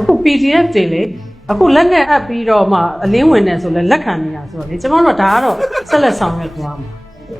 အခု PDF တွေလေအခုလက်နဲ့အပ်ပြီးတော့မှအလင်းဝင်နေဆိုလဲလက်ခံနေတာဆိုတော့လေကျမတို့ကဒါကတော့ဆက်လက်ဆောင်ရွက်သွားမှာ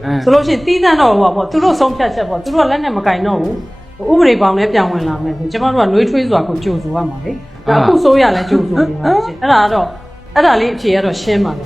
အဲဆိုလို့ရှိရင်တီးတန့်တော့ဟိုပါပေါ့သူတို့ဆုံးဖြတ်ချက်ပေါ့သူတို့ကလက်နဲ့မကင်တော့ဘူးဥပဒေပေါင်းလည်းပြန်ဝင်လာမယ်ဆိုကျမတို့ကနှွေးထွေးစွာကိုကြိုဆိုရမှာလေဒါအခုဆိုရလဲကြိုဆိုနေပါရှင်အဲ့ဒါကတော့အဲ့ဒါလေးအဖြေကတော့ရှင်းပါလေ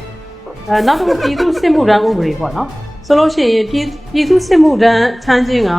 အဲနောက်တစ်ခုပြည်သူစစ်မှုထမ်းဥပဒေပေါ့နော်ဆိုလို့ရှိရင်ပြည်ပြည်သူစစ်မှုထမ်းထမ်းခြင်းက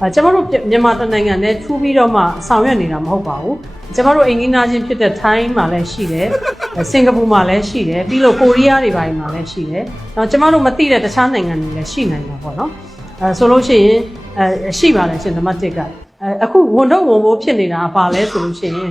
အဲကျမတို့မြန်မာတိုင်းနိုင်ငံနဲ့ထူးပြီးတော့မှဆောင်ရွက်နေတာမဟုတ်ပါဘူး ကျမတို့အိမ်ကြီးနာချင်းဖြစ်တဲ့ထိုင်းမှာလည်းရှိတယ်စင်ကာပူမှာလည်းရှိတယ်ပြီးလို့ကိုရီးယားတွေပိုင်းမှာလည်းရှိတယ်နောက်ကျမတို့မသိတဲ့တခြားနိုင်ငံတွေလည်းရှိနိုင်တာပေါ့နော်အဲဆိုလို့ရှိရင်အဲရှိပါတယ်ရှင်ဓမ္မတစ်ကအဲအခုဝန်တော့ဝန်ဖို့ဖြစ်နေတာကဘာလဲဆိုလို့ရှိရင်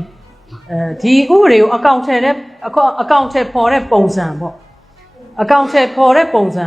အဲဒီဥပဒေကိုအကောင့်ထဲတဲ့အကောအကောင့်ထဲပေါ်တဲ့ပုံစံပေါ့အကောင့်ထဲပေါ်တဲ့ပုံစံ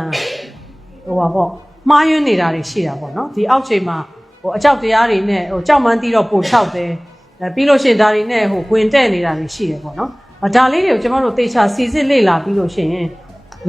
ဟိုပါပေါ့မှားယွင်းနေတာတွေရှိတာပေါ့နော်ဒီအောက်ချိန်မှာဟိုအကြောက်တရားတွေနဲ့ဟိုကြောက်မှန်းတီးတော့ပို့ချောက်တယ် အဲပြီးလို့ရှိရင်ဒါတွေနဲ့ဟိုဝင်တဲ့နေတာတွေရှိတယ်ပေါ့နော်အဲဒါလေးတွေကိုကျွန်တော်တို့သေချာစီစစ်လေ့လာပြီးလို့ရှိရင်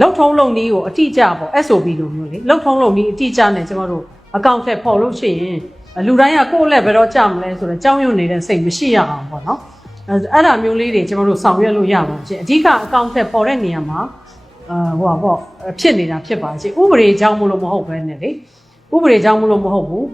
လောက်ထုံးလုံနီးကိုအတိအကျပေါ့ SOP လိုမျိုးလေလောက်ထုံးလုံနီးအတိအကျနဲ့ကျွန်တော်တို့အကောင့်ထက်ပေါ်လို့ရှိရင်လူတိုင်းကကိုယ့်လက်ဘယ်တော့ကြမလဲဆိုတော့ကြောင်းရွံ့နေတဲ့စိတ်မရှိရအောင်ပေါ့နော်အဲအဲ့ဒါမျိုးလေးတွေကျွန်တော်တို့ဆောင်ရွက်လို့ရပါချင်းအဓိကအကောင့်ထက်ပေါ်တဲ့နေရာမှာအာဟိုပါပေါ့ဖြစ်နေတာဖြစ်ပါချင်းဥပဒေကြောင်းမလို့မဟုတ်ပဲနဲ့လေဥပဒေကြောင်းမလို့မဟုတ်ဘူး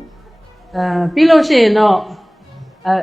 အဲပြီးလို့ရှိရင်တော့ အဲ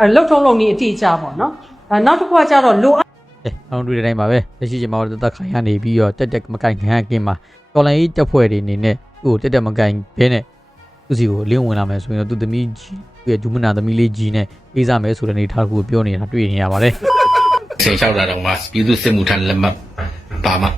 အဲလောက်ထုံးလုံနီးအတိအကျပေါ့နော်အဲနောက်တစ်ခုကကျတော့လိုအပ်အဲအောင်တွေ့တဲ့တိုင်းပါပဲလက်ရှိချိန်မှာတော့တက်ခိုင်ရနေပြီးတော့တက်တက်မကင်ခံရခင်မှာတော်လိုင်းတက်ဖွဲ့တွေအနေနဲ့သူ့ကိုတက်တက်မကင်ဘဲနဲ့သူစီကိုအလင်းဝင်လာမယ်ဆိုရင်တော့သူသမီးကြီးသူ့ရဲ့ဒုမနာသမီးလေးကြီးနဲ့အေးစားမယ်ဆိုတဲ့အနေထားကိုပြောနေတာတွေ့နေရပါတယ်ဆင်လျှောက်တာတော့မှပြည်သူစစ်မှုထမ်းလက်မှတ်ပါမှ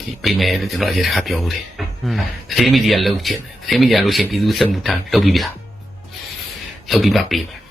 ဒီပေးမယ်လို့ကျွန်တော်အရင်ကပြောဦးတယ်ဟွန်း။သတင်းမီဒီယာလုပ်ချင်တယ်။သတင်းမီဒီယာလုပ်ချင်ပြည်သူစစ်မှုထမ်းလုပ်ပြီးပြီလား။လုပ်ပြီးမှပေးမယ်။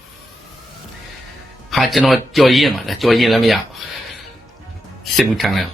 ဟာကျွန်တော်ကြော်ရင်မှာလားကြော်ရင်လည်းမရဘူးစစ်မှုထမ်းလည်း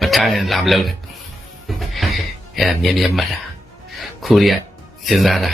မထမ်းရင်လာမလုပ်နဲ့။အဲမြင်မြင်မှတ်တာခုရီကစဉ်းစားတာ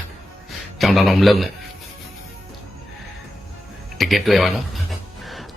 ကြောင်တောင်တောင်မလုပ်နဲ့တကယ်တွေ့ပါနော်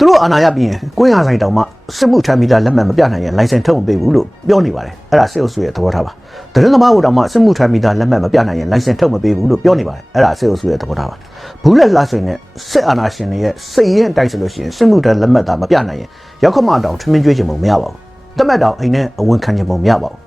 သူတို့အာဏာရပြီးရင်ကိုင်းအားဆိုင်တောင်မှစစ်မှုထမ်းမိတာလက်မှတ်မပြနိုင်ရင်လိုင်စင်ထုတ်မပေးဘူးလို့ပြောနေပါတယ်အဲ့ဒါစစ်အုပ်စုရဲ့သဘောထားပါတရင်သမားတို့တောင်မှစစ်မှုထမ်းမိတာလက်မှတ်မပြနိုင်ရင်လိုင်စင်ထုတ်မပေးဘူးလို့ပြောနေပါတယ်အဲ့ဒါစစ်အုပ်စုရဲ့သဘောထားပါဘူးလက်လှဆွေနဲ့စစ်အာဏာရှင်တွေရဲ့စိတ်ရင်းအတိုက်ဆိုလို့ရှိရင်စစ်မှုထမ်းလက်မှတ်သာမပြနိုင်ရင်ရောက်ခမတောင်ထမင်းကျွေးချင်ပုံမရပါဘူးတမက်တောင်အိမ်နဲ့အဝန်ခံချင်ပုံမရပါဘူး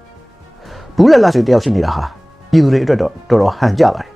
ဘူးလက်လှဆွေတယောက်ရှိနေတာဟာပြည်သူတွေအတွက်တော့တော်တော်ဟန်ကြပါတယ်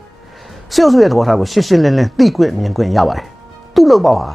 စစ်အုပ်စုရဲ့သဘောထားကိုရှင်းရှင်းလင်းလင်းသိခွင့်မြင်ခွင့်ရပါတယ်သူ့လောက်ပေါ့ဟာ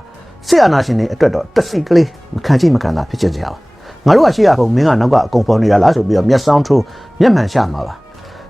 စစ်အာဏာရှင်တွေအတွက်တော့တက်စီကလေးမခံချိမခံတာဖြစ်ချင်စရာပါငါတို့ကရှိရပုံမင်းကနောက်ကအကုန်ပေါ်နေတာလားဆိုပြီးတော့မျက်စောင်းထိုးမျက်မှန်ရှာမှာပါ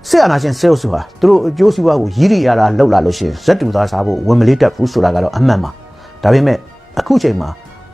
စစ်အာဏာရှင်စေအုပ်စုဟာသူတို့အကျိုးစီးပွားကိုရည်ရည်ရတာလှုပ်လာလို့ရှိရင်ဇက်တူသားစားဖို့ဝင်မလေးတက်ဘူးဆိုတာကတော့အမှန်ပါဒါပေမဲ့အခုချိန်မှာ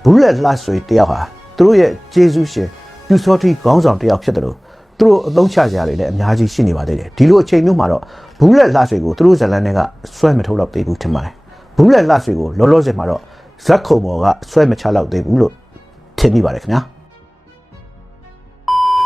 ဘူးလက်လှဆွေတယောက်ဟာသူတို့ရဲ့ဂျေဇုရှင်ပြူစောတိခေါင်းဆောင်တယောက်ဖြစ်တယ်လို့သူတို့အသုံးချကြရတယ်လည်းအများကြီးရှိနေပါသေးတယ်ဒီလိုအချိန်မျိုးမှာတော့ဘူးလက်လှဆွေကိုသူတို့ဇလန်တွေကဆွဲမထုတ်တော့သေးဘူးထင်ပါတယ်ဘူးလက်လှဆွေကိုလောလောဆယ်မှာတော့ ဇက်ခုံမော်ကဆွဲမချလောက်သေးဘူးလို့ထင်မိပါတယ်ခင်ဗျာ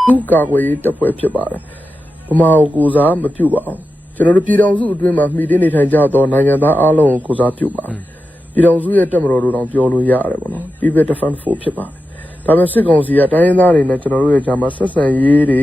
သူကာကွယ်ရေးတပ်ဖွဲ့ဖြစ်ပါတယ်။ဗမာကိုကိုစားမပြုပါအောင်။ကျွန်တော်တို့ပြည်တော်စုအတွင်းမှာမှီတင်းနေထိုင်ကြသောနိုင်ငံသားအားလုံးကိုကိုစားပြုပါတယ်။ပြည်တော်စုရဲ့တပ်မတော်တို့တောင်ပြောလို့ရတယ်ပေါ့နော်။ People Defense Force ဖြစ်ပါတယ်။ဒါပေမဲ့စစ်ကောင်စီကတိုင်းရင်းသားတွေနဲ့ကျွန်တော်တို့ရဲ့ဂျာမှာဆက်ဆံရေးတွေ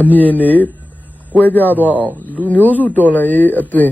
အမြင်တွေကွဲပြားသွားအောင်လူမျိုးစုတော်လှန်ရေးအသွင်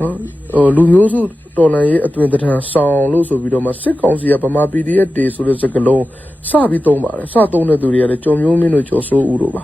နော်ဟိုလူမျိုးစုတော်လှန်ရေးအသွင်တထန်ဆောင်လို့ဆိုပြီးတော့မှစစ်ကောင်စီကဗမာ PDF တွေဆိုတဲ့စကားလုံးစပြီးသုံးပါတယ်စသုံးတဲ့သူတွေကလည်းကြော်မျိုးမင်းတို့ကြော်စိုးဦးတို့ပါ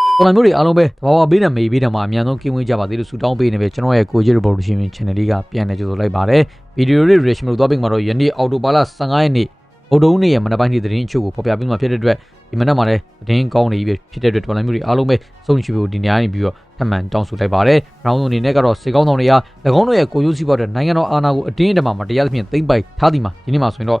တော်လိုင်းမျိုးတွေအားလုံးပဲတဘာဝဘေးနဲ့မေးဘေးနဲ့မှာအများဆုံးကင်းဝေးကြပါသေးလို့ဆုတောင်းပေးနေပဲကျွန်တော်ရဲ့ကိုကြီး revolution channel လေးကပြန်နေကြိုဆိုလိုက်ပါတယ်ဗီဒီယိုလေး reaction လို့သွားပြီးမှာတော့ယနေ့အော်တိုပါလာ15ရက်နေ့ ဗုဒ္ဓဦးနေ့ရဲ့မနက်ပိုင်းနေ့သတင်းအချို့ကိုဖော်ပြပေးမှာဖြစ်တဲ့အတွက်ဒီမနက်မှာလည်းသတင်းကောင်းနေပြီဖြစ်တဲ့အတွက်တော်လိုင်းမျိုးတွေအားလုံးပဲစုံချီဖို့ဒီနေရာနေပြီးတော့ထပ်မံတောင်းဆိုလိုက်ပါတယ်ဘရောင်းစုံအနေနဲ့ကတော့စေကောင်းဆောင်တွေက၎င်းတို့ရဲ့ကိုယိုးစီးပွားတဲ့နိုင်ငံတော်အာဏာကိုအတင်းအဓမ္မမတရားသဖြင့်သိမ့်ပိုက်ထားသည်မှာဒီနေ့မှာဆိုရင်တော့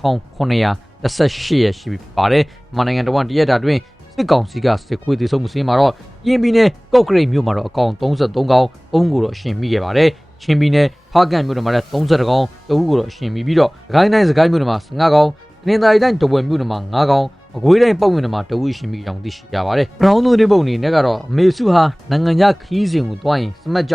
1918ရက်ရှိပြီဖြစ်ပါတယ်မြန်မာနိုင်ငံတော်ကတရက်တာတွင်စစ်ကောင်စီကစစ်ခွေးတေဆုံးမှုစင်းမှာတော့ရင်ပြည်နယ်ကော့ကရိတ်မြို့မှာတော့အကောင်33ကောင်အုံးကိုတော့အရှင်မိခဲ့ပါတယ်။ချင်းပြည်နယ်ဖားကန်မြို့တော်မှာလည်း30ကောင်တအုပ်ကိုတော့အရှင်မိပြီးတော့စကိုင်းတိုင်းစကိုင်းမြို့တော်မှာ15ကောင် တနင်္သာရီတိုင်းတဝယ်မြို့တော်မှာ9ကောင်အကွေးတိုင်းပေါ့မြို့တော်မှာတအုပ်အရှင်မိကြောင်သိရှိကြပါတယ်။ဘရောင်းသူတွေပုံနေနဲ့ကတော့အမေစုဟာနိုင်ငံခြားခီးစဉ်ကိုတွားရင်စမတ်ကြ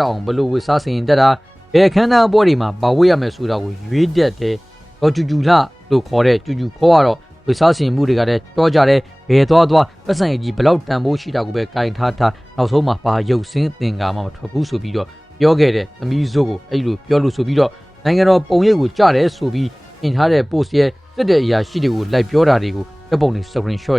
အောင်ဘလို့ဝေစားစင်တက်တာဘယ်ခန်းသားပွဲတွေမှာပါဝေးရမယ်ဆိုတာကိုရွေးတက်တယ်။တော့ကျူကျူလှလို့ခေါ်တဲ့ကျူကျူခေါ်ရတော့ဝေစားစင်မှုတွေကလည်းတောကြတယ်ဘယ်သွားသွားပတ်စံကြီးဘလောက်တန်ဖိုးရှိတာကိုပဲကင်ထားထားနောက်ဆုံးမှာပါရုပ်စင်းတင်ကာမှမထွက်ဘူးဆိုပြီးတော့ပြောခဲ့တဲ့သမီးစိုးကိုအဲ့လိုပြောလို့ဆိုပြီးတော့နိုင်ငံတော်ပုံရိပ်ကိုကြားတယ်ဆိုပြီးအတင်ထားတဲ့ post ရဲ့ စစ်တဲ့အရာရှိတွေကိုလိုက်ပြောတာတွေကိုတပ်ပုံတွေ screenshot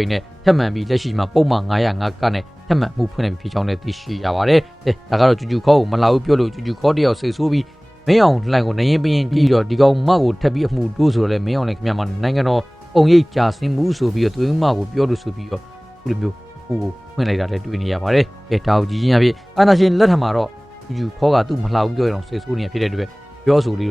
ရင်းနဲ့ထပ်မံပြီးလက်ရှိမှာပုံမှန်905ကနဲ့ထပ်မံမှုဖွင့်နေပြီဖြစ်ကြောင်းလည်းသိရှိရပါတယ်။အဲဒါကတော့ကျူကျူခေါကိုမလာဘူးပြောလို့ကျူကျူခေါတယောက်စိတ်ဆိုးပြီးမင်းအောင်လှိုင်ကိုနေရင်ပရင်ကြည့်တော့ဒီကောင်မကိုထပ်ပြီးအမှုတိုးဆိုတော့လေမင်းအောင်လည်းခင်ဗျာမနိုင်ငံတော်ပုံရိပ်ကြာစင်မှုဆိုပြီးတော့သူမကိုပြောလို့ဆိုပြီးတော့ခုလိုမျိုးဟိုကိုဖွင့်လိုက်တာလည်းတွေ့နေရပါတယ်။အဲဒါကိုကြည့်ချင်းအဖြစ်အာနာရှင်လက်ထမှာတော့ကျူကျူခေါကသူ့မလှဘူးပြောရအောင်စိတ်ဆိုးနေဖြစ်တဲ့အတွက်ပြောဆိုလေး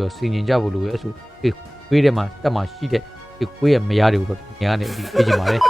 တော့စင်ကျင်ကြဖို့လိုရဲ့ဆိုခွေးထဲမှာတက်မှာရှိတဲ့ ဒီခွေးရဲ့မယားတွေကိုတော့ငင်ကနေအပြီးပြေးကြပါတယ်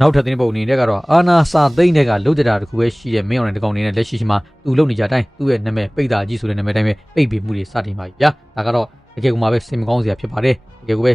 နောက်ထပ်သတင်းပုံအနေနဲ့ကတော့အာနာစာသိမ့်တဲ့ကလုတ်ကြတာတခုပဲရှိတဲ့မင်းအောင်တဲ့တကောင်နေနဲ့လက်ရှိရှိမှာသူလုံနေကြတိုင်းသူ့ရဲ့နာမည်ပိတ်တာကြီးဆိုတဲ့နာမည်တိုင်းပဲပိတ်ပြီးမှုတွေစတင်ပါပြီဗျာဒါကတော့တကယ်ကမှပဲစင်မကောင်းစရာဖြစ်ပါတယ်တကယ်ကပဲ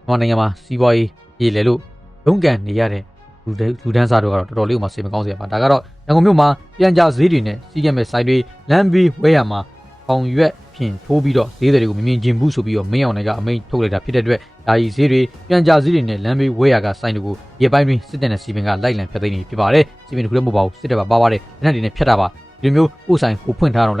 မြန်မာနိုင်ငံမှာစီးပွားရေးရေးလေလို့ရုန်းကန်နေရတဲ့လူတွေလူဒန်းစားတို့ကတော့တော်တော်လေးကိုမှစင်မကောင်းစရာပါဒါကတော့ရန်ကုန်မြို့မှာပြန်ကြဈေးတွေနဲ့စီးကဲမဲ့ဆိုင်တွေလမ်းဘေးဝဲရမှာပေါင်ရွက် ဖြင့်ထိုးပြီးတော့ဈေးတွေကိုမမြင်ကျင်ဘူးဆိုပြီးတော့မင်းအောင်နိုင်ကအမိန့်ထုတ်လိုက်တာဖြစ်တဲ့အတွက်ဒါကြီးဈေးတွေပြန်ကြဈေးတွေနဲ့လမ်းဘေးဝဲရကဆိုင်တွေကိုရေပိုင်းတွင်စစ်တပ်နဲ့စီပင်ကလိုက်လံဖျက်သိမ်းနေဖြစ်ပါတယ်စီပင်တစ်ခုလည်းမဟုတ်ပါဘူးစစ်တပ်ပါပါပါတယ်လက်နက်တွေနဲ့ဖျက်တာပါဒီလိုမျိုးပို့ဆိုင်ကိုဖွင့်ထားတော့လ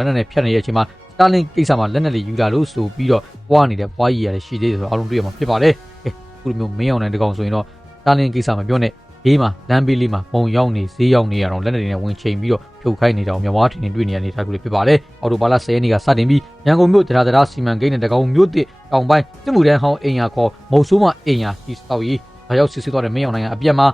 က်နက်နဲ့ဖျက်နေတဲ့အချိန်မှာစတာလင်ကိစ္စမှာလက်နက်တွေယူလာလို့ဆိုပြီးတော့ပွားနေတဲ့ပွားကြီးရတယ်ရှိသေးတယ်ဆိုတော့အားလုံးတွေ့ရမှာဖြစ်ပါတယ်အဲခုလိုမျိုးမင်းအောင်နိုင်တကောင်ဆိုရင်တော့စတာလင်ကိစ္စမှာပြောနေ ဘေးမှာလမ်းဘေးလေးမှာပုံရောက်နေဈေးရောက်နေရအောင်လက်နက်တွေနဲ့ဝင်ချိန်ပြီးတော့ဖြုတ်ခိုင်းနေတာအောင်မြန်မာထင်နေတွေ့နေရနေတာခုလေးဖြစ်ပါတယ်အော်တိုဘာလ10ရက်နေ့ကစတင်ပြီးရန်ကုန်မြို့တရားတရားစီမံကိန်းနဲ့တကောင်မြို့တစ်တောင်ပိုင်းစစ်မှုထမ်းဟောင်းအင်ယာခေါ်မုတ်ဆိုးမအင်ယာတီစတောက်ကြီးဒါရောက်စစ်စစ်သွားတဲ့မင်းအောင်နိုင်ကအပြက်မှာ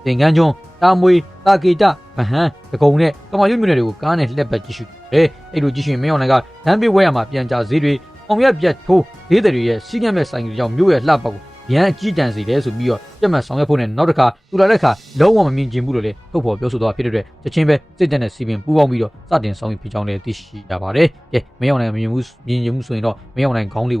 သင်္ကန်းကျွန်းတာမွေတာကေတဗဟန်းတကုံနဲ့ကမာရွတ်မြို့နယ်တွေကိုကားနဲ့လှက်ပတ်ကြည့်ရှုတယ်အဲ့လိုကြည့်ရှုရင်မင်းအောင်နိုင်ကလမ်းဘေးဝဲရမှာပြန်ကြဈေးတွေအောင်ရပြတ်ထိုးဈေးတွေရဲ့စီးကမ်းမဲ့ဆိုင်တွေကြောင့်မြို့ရဲ့လှပကို ရန်အကြီးတန်းစီတယ်ဆိုပြီးတော့ပြတ်မှတ်ဆောင်ရွက်ဖို့နဲ့နောက်တစ်ခါတူလာတဲ့ခါလုံးဝမမြင်ကျင်ဘူးလို့လည်းထုတ်ဖော်ပြောဆိုသွားဖြစ်တဲ့အတွက်ချက်ချင်းပဲစစ်တပ်နဲ့စီပင်ပူးပေါင်းပြီးတော့စတင်ဆောင်ရွက်ဖြစ်ကြောင်းလည်းသိရှိရပါတယ်။ကဲမင်းအောင်နိုင်မမြင်ဘူးမြင်ကျင်မှုဆိုရင်တော့မင်းအောင်နိုင်ခေါင်းလေး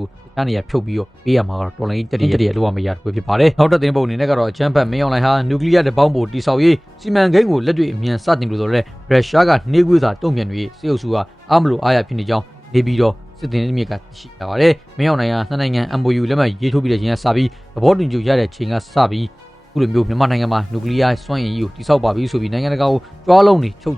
ကိုတန်းနေရဖြုတ်ပြီးတော့ပေးရမှာကတော့တော်လိုင်းတက်တည်းတက်တည်းလောက်မရဘူးဖြစ်ပါတယ်။နောက်တစ်သိန်းပုံအနေနဲ့ကတော့အချမ်းဖတ်မင်းအောင်နိုင်ဟာနျူကလ িয়ার တပေါင်းပိုတိဆောက်ရေးစီမံကိန်းကိုလက်တွေ့အမြန်စတင်လို့ဆိုတော့ရုရှားကနှေးကွေးစွာတုံ့ပြန်ပြီးစေအုပ်စုကအားမလို့အားရဖြစ်နေကြောင်းနေပြီးတော့ စစ်တင်မြစ်ကရှိလာပါတယ်။မင်းအောင်နိုင်ကနှစ်နိုင်ငံ MOU လက်မှတ်ရေးထိုးပြီးတဲ့ချိန်ကစပြီးသဘောတူညီချက်ရတဲ့ချိန်ကစပြီးခု လိုမျိုးမြန်မာနိုင်ငံမှာနျူကလ িয়ার စွမ်းရည်ကြီးကိုတိစောက်ပါပြီဆိုပြီးနိုင်ငံတကာကိုကြွားလုံးနေချုပ်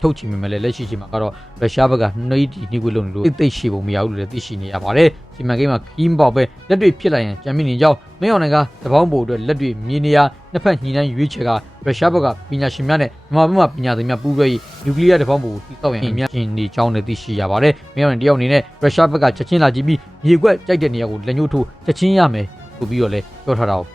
ထုတ်ချင်ပေမဲ့လည်းလက်ရှိချိန်မှာကတော့ရုရှားဘက်ကနှိပ်တီနှိကွေးလုံးနေလို့သိရှိပုံမရဘူးလို့လည်းသိရှိနေရပါတယ်။စီမံကိန်းမှာခီးမပေါက်ပဲလက်တွေ့ဖြစ်လာရင်ကြံမိနေကြောင်းမင်းအောင်နိုင်ကတပေါင်းပို့အတွက်လက်တွေ့မြေနေရာနှစ်ဖက်ညှိနှိုင်းရွေးချယ်ကရုရှားဘက်ကပညာရှင်များနဲ့မြန်မာဘက်မှပညာသည်များပူးတွဲပြီးနျူကလ িয়ার တပေါင်းပို့ကိုတိစောက်ရန်အများကြီးနေကြောင်းလည်းသိရှိရပါတယ်။မင်းအောင်နိုင်တယောက်အနေနဲ့ရုရှားဘက်ကချက်ချင်းလာကြည့်ပြီးမြေကွက်ကြိုက်တဲ့နေရာကိုလက်ညှိုးထိုးချက်ချင်းရမယ် ဆိုပြီးတော့လည်းပြောထားတာကို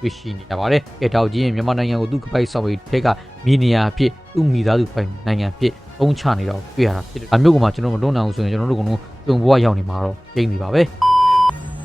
တွေ့ရှိနေရပါတယ်။အဲတောက်ကြီးရင်မြန်မာနိုင်ငံကိုသူ့ကပိုက်ဆောင်ပြီးထက်ကမြေနေရာအဖြစ်သူ့မိသားစုပိုင်နိုင်ငံအဖြစ်သုံးချနေတော့တွေ့ရတာဖြစ်တယ်။အမျိုးကမှကျွန်တော်မလွတ်နိုင်ဘူးဆိုရင်ကျွန်တော်တို့ကတော့ကြုံဘဝရောက်နေမှာတော့ကျင်းနေပါပဲ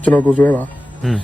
ကျွန်တော်ကိုဆွဲပါอืม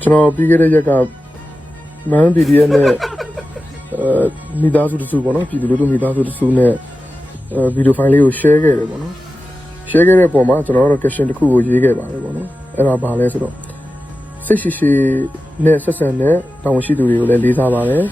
ကျွန်တော်ပြီးခဲ့တဲ့ရက်ကမန် PDF နဲ့အဲမိသားစုတစုပေါ့နော်ပြည်သူလူထုမိသားစုတစုနဲ့အဲဗီဒီယိုဖိုင်လေးကို share ခဲ့တယ်ပေါ့နော် share ခဲ့တဲ့ပုံမှာကျွန်တော်ကတော့ caption တစ်ခုကိုရေးခဲ့ပါတယ်ပေါ့နော်အဲ့ဒါဘာလဲဆိုတော့စိတ်ရှိရှိနဲ့ဆက်ဆံတဲ့တောင်းရှိသူတွေကိုလည်းလေးစားပါတယ်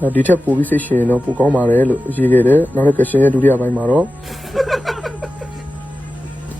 အဲဒီထက်ပိုပြီးစိတ်ရှင်တော့ပိုကောင်းပါတယ်လို့ရေးခဲ့တယ်နောက်တစ် caption ရဲ့ဒုတိယပိုင်းမှာတော့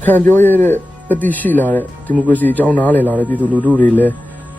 ခံပြောရတဲ့တတိရှိလာတဲ့ဒီမိုကရေစီအကြောင်းနားလည်လာတဲ့ပြည်သူလူထုတွေလည်း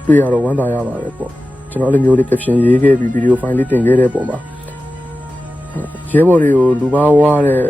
တွေ့ရတော့ဝမ်းသာရပါတယ်ပေါ့ကျွန်တော်အဲ့လိုမျိုးလေး caption ရေးခဲ့ပြီးဗီဒီယိုဖိုင်လေးတင်ခဲ့တဲ့ပုံမှာရဲဘော်တွေကိုလူပါဝါတဲ့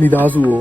မိသားစုကို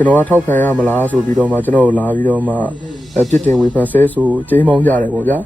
ကျွန်တော်ကထောက်ခံရမလားဆိုပြီးတော့မှကျွန်တော်ကိုလာပြီးတော့မှအပြစ်တင်ဝေဖန်ဆဲဆိုကျိမ်းမောင်းကြတယ်ပေါ့ဗျာ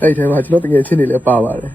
အဲ့ဒီထဲမှာကျွန်တော်တကယ်ချင်းတွေလည်းပါပါတယ်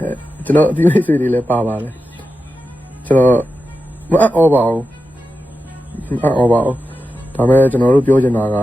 အဲကျွန်တော်အသီးမိတ်ဆွေတွေလည်းပါပါတယ်ကျွန်တော်မအံ့ဩပါဘူးမအံ့ဩပါဘူးဒါပေမဲ့ကျွန်တော်တို့ပြောချင်တာက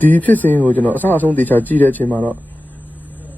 ဒီဖြစ်စဉ်ကိုကျွန်တော်အဆအဆုံးတေချာကြည့်တဲ့အချိန်မှာတော့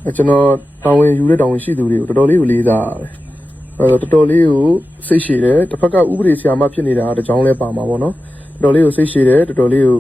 အဲကျွန်တော်တာဝန်ယူတဲ့တာဝန်ရှိသူတွေကိုတော်တော်လေးကိုလေးစားရတယ်။အဲတော့တော်တော်လေးကိုစိတ်ရှည်တယ်တစ်ဖက်ကဥပဒေဆရာမဖြစ်နေတာတကြောင်လဲပါမှာပေါ့နော်။ တော်တော်လေးကိုစိတ်ရှည်တယ်တော်တော်လေးကို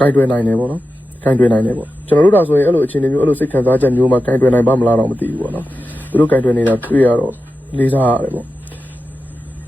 ကင်တွယ်နိုင်တယ်ပေါ့နော်။ကင်တွယ်နိုင်တယ်ပေါ့ကျွန်တော်တို့ဒါဆိုရင်အဲ့လိုအခြေအနေမျိုးအဲ့လိုစိတ်ခံစားချက်မျိုးမှာကင်တွယ်နိုင်ပါမလားတော့မသိဘူးပေါ့နော်။သူတို့ကင်တွယ်နေတာတွေ့ရတော့လေးစားရတယ်ပေါ့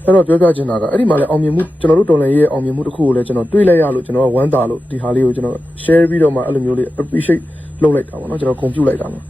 အဲ့တော့ပြောပြချင်တာကအဲ့ဒီမှာလည်းအောင်မြင်မှုကျွန်တော်တို့တော်လန်ရေးရဲ့အောင်မြင်မှုတစ်ခုကိုလည်းကျွန်တော်တွေးလိုက်ရလို့ကျွန်တော်ကဝမ်းသာလို့ဒီဟာလေးကိုကျွန်တော် share ပြီးတော့မှအဲ့လိုမျိုးလေး appreciate လုပ်လိုက်တာပေါ့နော်ကျွန်တော်ဂုဏ်ပြုလိုက်တာနော်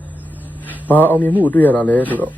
ဘာအောင်မြင်မှုကိုတွေ့ရတာလဲဆိုတော့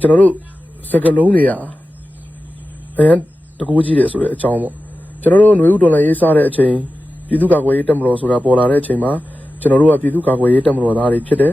ကျွန်တော်တို့စကလုံးတွေကအရန် တကူကြီးတယ်ဆိုတဲ့အကြောင်းပေါ့ကျွန်တော်တို့ຫນွေဥတော်လန်ရေးစားတဲ့အချိန်ပြည်သူ့ကာကွယ်ရေးတပ်မတော်ဆိုတာပေါ်လာတဲ့အချိန်မှာကျွန်တော်တို့ကပြည်သူ့ကာကွယ်ရေးတပ်မတော်သားတွေဖြစ်တယ်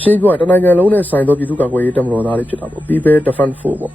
ရှင်းပြောရင်တနိုင်ငံလုံးနဲ့ဆိုင်သောပြည်သူ့ကာကွယ်ရေးတပ်မတော်သားတွေဖြစ်တာပေါ့ People Defense Force ပေါ့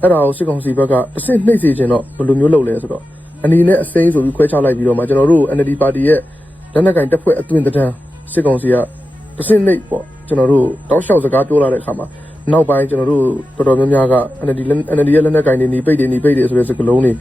အဲ့ဒါကိုစစ်ကောင်စီဘက်ကတစ်စစ်နှိပ်စေခြင်းတော့ဘယ်လိုမျိုးလုပ်လဲဆိုတော့အနီနဲ့အစိမ်းဆိုပြီးခွဲခြားလိုက်ပြီးတော့မှကျွန်တော်တို့ NLD ပါတီရဲ့လက်နက်ကင်တပ်ဖွဲ့အသွင်သဏ္ဍာန်စစ်ကောင်စီကတစင်းနှိပ်ပေါ့ကျွန်တော်တို့တောက်လျှောက်စကားပြောလာတဲ့အခါမှာ နောက်ပိုင်းကျွန်တော်တို့တော်တော်များများက NLD NLD ရဲ့လက်နက်ကင်တွေနေပိတ်တွေနေပိတ်တွေဆိုတဲ့စကားလုံးတွေ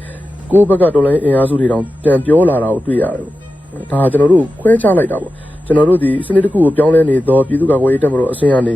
ကိုယ့်ဘက်ကတော်လိုင်းအင်အားစုတွေတောင်ပြန်ပြောလာတာကိုတွေ့ရတယ်ဒါကျွန်တော်တို့ခွဲခြားလိုက်တာပေါ့ကျွန်တော်တို့ဒီစနစ်တစ်ခုကိုပြောင်းလဲနေသောပြည်သူ့ကာကွယ်ရေးတပ်မတော်အဆင့်ကနေ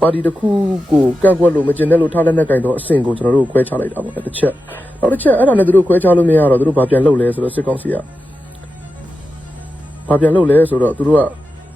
ပါတီတစ်ခုကိုကန့်ကွက်လို့မကျင်တဲ့လို့ထားလက်နဲ့ကင်တော့အဆင့်ကိုကျွန်တော်တို့ခွဲခြားလိုက်တာပေါ့တစ်ချက်နောက်တစ်ချက်အဲ့ဒါနဲ့သူတို့ခွဲခြားလို့မရတော့သူတို့ဘာပြန်လုပ်လဲဆိုတော့စစ်ကောင်းစီကဘာပြန်လုပ်လဲဆိုတော့သူတို့က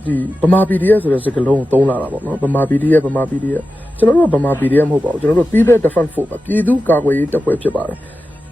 ဒီဗမာ PDF ဆိုတဲ့စကားလုံးကိုသုံးလာတာပေါ့နော်ဗမာ PDF ဗမာ PDF ကျွန်တော်တို့ကဗမာ PDF မဟုတ်ပါဘူးကျွန်တော်တို့ People Defense Force ပါပြည်သူ့ကာကွယ်ရေးတပ်ဖွဲ့ဖြစ်ပါတယ်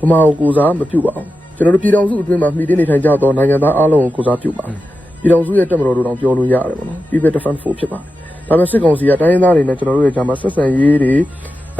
ဗမာကိုကိုစားမပြုပါဘူးကျွန်တော်တို့ပြည်ထောင်စုအတွင်းမှာမှီတင်းနေထိုင်ကြတော့နိုင်ငံသားအားလုံးကိုကိုစားပြုပါတယ်ပြည်ထောင်စုရဲ့တပ်မတော်တို့တောင်ပြောလို့ရတယ်ပေါ့နော် People Defense Force ဖြစ်ပါတယ်ဒါပေမဲ့စစ်ကောင်စီကတိုင်းရင်းသားတွေနဲ့ကျွန်တော်တို့ရဲ့ဂျာမဆက်ဆံရေးတွေ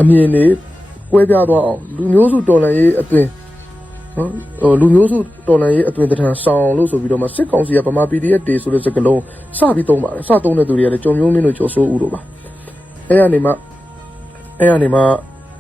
အမြင်တွေကွဲပြားသွားအောင်လူမျိုးစုတော်လှန်ရေးအသွင် နော်ဟိုလူမျိုးစုတော်လှန်ရေးအသွင်သဏ္ဍာန်ဆောင်လို့ဆိုပြီးတော့မှစစ်ကောင်စီကဗမာ PDF တေဆိုတဲ့စကားလုံးစပြီးသုံးပါတယ်စသုံးတဲ့သူတွေကလည်းကြုံမျိုးမင်းတို့ကြော်စိုးဦးတို့ပါအဲ့ရနေမှအဲ့ရနေမှ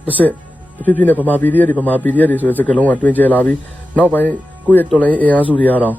တစ်စက်တဖြည်းဖြည်းနဲ့ဗမာ PDF တွေဗမာ PDF တွေဆိုတဲ့စကားလုံးကတွင်ကျလာပြီးနောက်ပိုင်းကိုယ့်ရဲ့တော်လှန်ရေးအင်အားစုတွေကတော့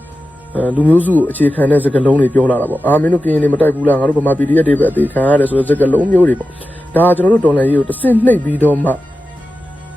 အဲလူမျိုးစုအခြေခံတဲ့စကားလုံးတွေပြောလာတာပေါ့အာမင်းတို့ကရင်တွေမတိုက်ဘူးလားငါတို့ဗမာ PDF တွေပဲအသေးခံရတယ်ဆိုတဲ့စကားလုံးမျိုးတွေပေါ့ဒါကကျွန်တော်တို့တော်လှန်ရေးကိုတစ်စက်နှိပ်ပြီးတော့မှ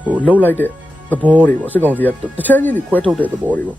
ဟိုလှုပ်လိုက်တဲ့ သဘောတွေပေါ့စစ်ကောင်စီကတစ်ချက်ချင်းကြီးခွဲထုတ်တဲ့သဘောတွေပေါ့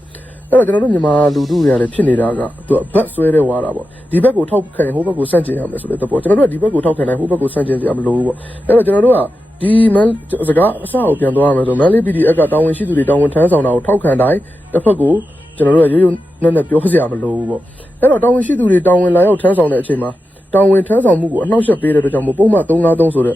အဲ့တော့ကျွန်တော်တို့မြန်မာလူထုတွေကလည်းဖြစ်နေတာကသူကဘတ်ဆွဲတဲ့ဝါတာပေါ့ဒီဘက်ကိုထောက်ခံရင်ဟိုဘက်ကိုဆန့်ကျင်ရမယ်ဆိုတဲ့သဘောကျွန်တော်တို့ကဒီဘက်ကိုထောက်ခံတယ်ဟိုဘက်ကိုဆန့်ကျင်ကြမလို့ဘူးပေါ့အဲ့တော့ကျွန်တော်တို့ကဒီမန်စကားအစကိုပြန်သွားရမယ်ဆိုမန်လေး PDF ကတာဝန်ရှိသူတွေတာဝန်ထမ်းဆောင်တာကိုထောက်ခံတိုင်းတစ်ဖက်ကိုကျွန်တော်တို့ကရိုးရိုးနဲ့နဲ့ပြောစရာမလိုဘူးပေါ့အဲ့တော့တာဝန်ရှိသူတွေတာဝန်လာရောက်ထမ်းဆောင်တဲ့အချိန်မှာတာဝန်ထမ်းဆောင်မှုကိုအနှောက်အယှက်ပေးတဲ့အတွက်ကြောင့်မို့ပုံမှန်353ဆိုတဲ့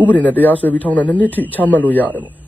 ဥပဒေနဲ့တရားစွဲပြီးထောင်တဲ့နှစ်နှစ်ထိချမှတ်လို့ရတယ်ပေါ့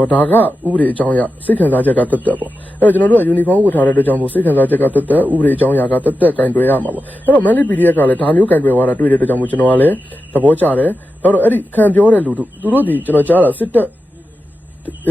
ဟောဒါကဥပဒေအကြောင်းအရစိတ်ခံစားချက်ကတက်တက်ပေါ့အဲ့တော့ကျွန်တော်တို့ကယူနီဖောင်းဝတ်ထားတဲ့အတွက်ကြောင့်မို့စိတ်ခံစားချက်ကတက်တက်ဥပဒေအကြောင်းအရာကတက်တက်ကင်တွယ်ရမှာပေါ့အဲ့တော့ Manly PDF ကလည်းဒါမျိုးကင်တွယ်သွားတာတွေ့တဲ့အတွက်ကြောင့်မို့ကျွန်တော်ကလည်းသဘောကျတယ်နောက်တော့အဲ့ဒီခံပြောတဲ့လူတို့သူတို့ဒီကျွန်တော်ကြားတာစစ်တပ်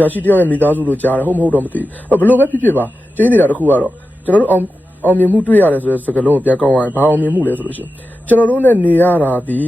ရရှိတယောက်ရဲ့မိသားစုလို့ကြားတယ်ဟုတ်မဟုတ်တော့မသိဘူးဘလို့ပဲဖြစ်ဖြစ်ပါကျင်းနေတာတစ်ခုကတော့ကျွန်တော်တို့အောင်အောင်မြင်မှုတွေ့ရတယ်ဆိုတဲ့စကားလုံးကိုပြန်ကောက်သွားရင်ဘာအောင်မြင်မှုလဲဆိုလို့ရှိရင်ကျွန်တော်တို့နဲ့နေရတာဒီ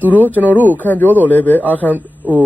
သူတို့ကျွန်တော်တို့ကိုခံပြောတော်လဲပဲအာခံဟို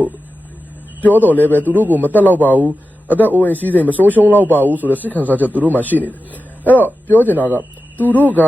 ပြောတော်လဲပဲသူတို့ကိုမတက်တော့ပါဘူးအသက်အိုးအိမ်စီးစိမ်မဆုံးရှုံးတော့ပါဘူးဆိုတဲ့စိတ်ခံစားချက်သူတို့မှရှိနေတယ်အဲ့တော့ပြောချင်တာကသူတို့က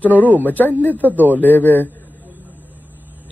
ကျွန်တော်တို့ကိုမကြိုက်နှစ်သက်တော်လဲပဲ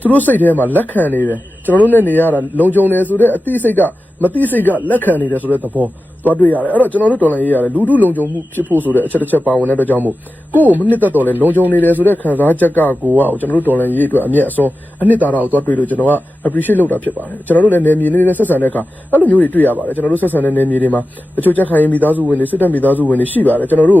သူတို့စိတ်ထဲမှာလက်ခံနေတယ်ကျွန်တော်တို့နဲ့နေရတာလုံခြုံတယ်ဆိုတဲ့အသိစိတ်ကမသိစိတ်ကလက်ခံနေတယ်ဆိုတဲ့သဘော သွားတွေ့ရတယ်အဲ့တော့ကျွန်တော်တို့တော်လိုင်းရေးရတယ်လူထုလုံခြုံမှုဖြစ်ဖို့ဆိုတဲ့အချက်တစ်ချက်ပါဝင်တဲ့အတွက်ကြောင့်မို့ကိုယ့်ကိုမနှစ်သက်တော်လဲလုံခြုံနေတယ်ဆိုတဲ့ခံစားချက်ကကိုကကျွန်တော်တို့တော်လိုင်းရေးအတွက်အမြတ်အစွန်းအနှစ်သာရကိုသွားတွေ့လို့ကျွန်တော်က appreciate လုပ်တာဖြစ်ပါတယ်ကျွန်တော်တို့လည်းနေမြေနေနဲ့ဆက်ဆံတဲ့အခါအဲ့လိုမျိုးတွေတွေ့ရပါတယ်ကျွန်တော်တို့ဆက်ဆံတဲ့နေမြေတွေမှာတချို့ချက်ခိုင်ရေးမိသားစုဝင်တွေစစ်တပ်မိသားစုဝင်တွေရှိပါတယ်ကျွန်တော်တို့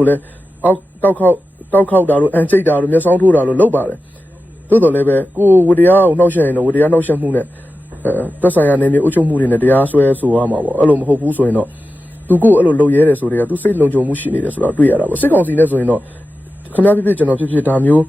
ကိုလည်းအောက်တောက်ခေါက်တောက်ခေါက်တာလို့အန်ချိတ်တာလို့မျက်စောင်းထိုးတာလို့လုပ်ပါတယ်သို့တော်လည်းပဲကိုယ်ဝတရားကိုနှောက်ယှက်ရင်တော့ဝတရားနှောက်ယှက်မှုနဲ့အဲသက်ဆိုင်ရာနေမြေအုပ်ချုပ်မှုတွေနဲ့တရားစွဲဆိုရမှာပေါ့အဲ့လိုမဟုတ်ဘူးဆိုရင်တော့ သူကိုအဲ့လိုလုပ်ရဲတယ်ဆိုတဲ့ကသူစိတ်လုံခြုံမှုရှိနေတယ်ဆိုတာတွေ့ရတာပေါ့စစ်ကောင်စီနဲ့ဆိုရင်တော့ခင်ဗျားဖြစ်ဖြစ်ကျွန်တော်ဖြစ်ဖြစ်ဒါမျိုး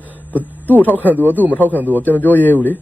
သူ့ကိုထောက်ခံသူရောသူ့ကိုမထောက်ခံသူရောပြန်မပြောရဲဘူးလေ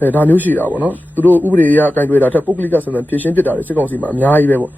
အဲဒါမျိုးရှိတာပေါ့နော်သူတို့ဥပဒေအရကင်တွယ်တာထက်ပုဂ္ဂလိကဆန်ဆန်ဖြည့်ရှင်းပြတာလေစစ်ကောင်စီမှာအများကြီးပဲပေါ့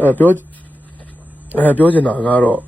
အဲပြောအဲပြောချင်တာကတော့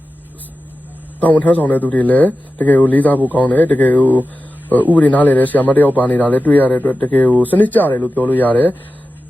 တောင်းဝန်ထမ်းဆောင်တဲ့သူတွေလည်းတကယ်ကိုလေးစားဖို့ကောင်းတယ်တကယ်ကိုဥပဒေနားလည်တဲ့ဆရာမတယောက်ပါနေတာလည်းတွေ့ရတဲ့အတွက်တကယ်ကိုစနစ်ကျတယ်လို့ပြောလို့ရတယ်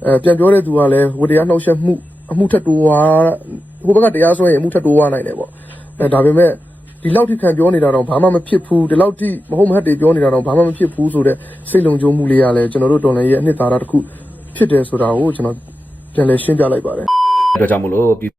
အဲပြန်ပြောတဲ့သူကလည်းဝတရားနှောက်ယှက်မှု အမှုထက်တိုးသွားဟိုဘက်ကတရားစွဲရင်အမှုထက်တိုးသွားနိုင်တယ်ပေါ့အဲဒါပေမဲ့ဒီလောက်ထိခံပြောနေတာတော့ဘာမှမဖြစ်ဘူးဒီလောက်ထိမဟုတ်မဟတ်တွေပြောနေတာတော့ဘာမှမဖြစ်ဘူးဆိုတော့စိတ်လုံခြုံမှုလေးရလဲကျွန်တော်တို့တော်လည်းရဲ့အနှစ်သာရတစ်ခုဖြစ်တယ်ဆိုတာကိုကျွန်တော်ပြန်လည်ရှင်းပြလိုက်ပါတယ်အတွက်ကြောင့်မလို့ပြည်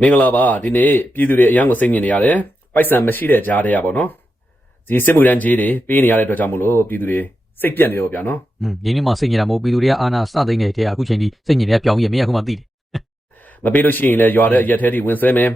မင်္ဂလာပါဒီနေ့ပြည်သူတွေအရန်ကိုစိတ်ညစ်နေရတယ်ပိုက်ဆံမရှိတဲ့ကြားထဲရပါတော့ဒီစစ်မှုထမ်းကြီးတွေပေးနေရတဲ့အတွက်ကြောင့်မလို့ပြည်သူတွေ စိတ်ပြက်နေတော့ဗျာနော်อืมဒီနေ့မှစိတ်ညစ်တာမဟုတ်ပြည်သူတွေကအာနာစသိမ့်နေတဲ့အခုချိန်ထိစိတ်ညစ်နေတာပြောင်းပြီးမင်းအခုမှသိတယ်မပေးလို့ရှိရင်လည်းရွာတဲ့အရက်သေးတွေဝင်ဆွဲမယ်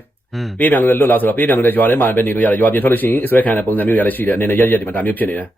ပေးပြန်လို့လည်းလွတ်လာဆိုတော့ပေးပြန်လို့လည်းရွာထဲမှာပဲနေလို့ရတယ်ရွာပြင်ထွက်လို့ရှိရင်အစွဲခံတဲ့ပုံစံမျိုးရလည်းရှိတယ်အနေနဲ့ရက်ရက်ဒီမှာဒါမျိုးဖြစ်နေတယ်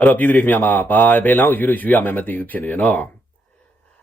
အဲ့တော့ပြည်သူတွေခင်ဗျာမှာဘာဘယ်လောက်ယူလို့ယူရမှန်းမသိဘူးဖြစ်နေတယ်နော်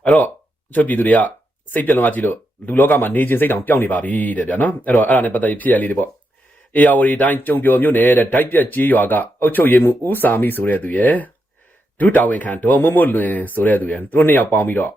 အဲ့တော့ချုပ်ပြည်သူတွေကစိတ်ပြက်လုံးကကြည့်လို့လူလောကမှာနေခြင်းစိတ်တောင်ပျောက်နေပါပြီတဲ့ဗျာနော်အဲ့တော့အဲ့ဒါနဲ့ပတ်သက်ပြီးဖြစ်ရလေးတွေပေါ့အေယာဝတီတိုင်းကြုံပြောမြို့နယ်တဲ့ဒိုက်ပြက်ကြီးရွာကအုတ်ချုပ်ရည်မှုဦးစာမိဆိုတဲ့သူရဲ့ ဒုတာဝန်ခံဒေါ်မွတ်မွတ်လွင်ဆိုတဲ့သူရဲ့သူတို့နှစ်ယောက်ပေါင်းပြီးတော့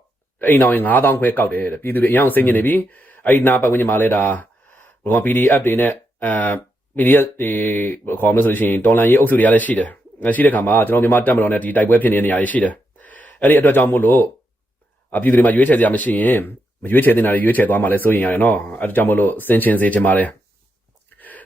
အိမ်တော်ရင်9000ခွဲကောက်တယ်တဲ့ပြည်သူတွေအရင်အောင်စိတ်ညစ်နေပြီအဲ့ဒီနာပတ်ဝန်းကျင်မှာလဲဒါဘယ်လို PDF တွေနဲ့အဲ PDF တွေခေါ်မလို့ဆိုလို့ရှိရင်တော်လန်ရေးအုပ်စုတွေကလည်းရှိတယ်။ရှိတဲ့ခါမှာကျွန်တော်မြန်မာတက်မတော်နဲ့ဒီတိုက်ပွဲဖြစ်နေတဲ့နေရာတွေရှိတယ်။အဲ့ဒီအတွက်ကြောင့်မို့လို့အပြည်သူတွေမှာရွေးချယ်စရာမရှိရင်မရွေးချယ်တင်တာတွေရွေးချယ်သွားမှလည်းစိုးရင်ရတယ်နော်အဲဒါကြောင့်မလို့စင်ချင်စေချင်ပါတယ်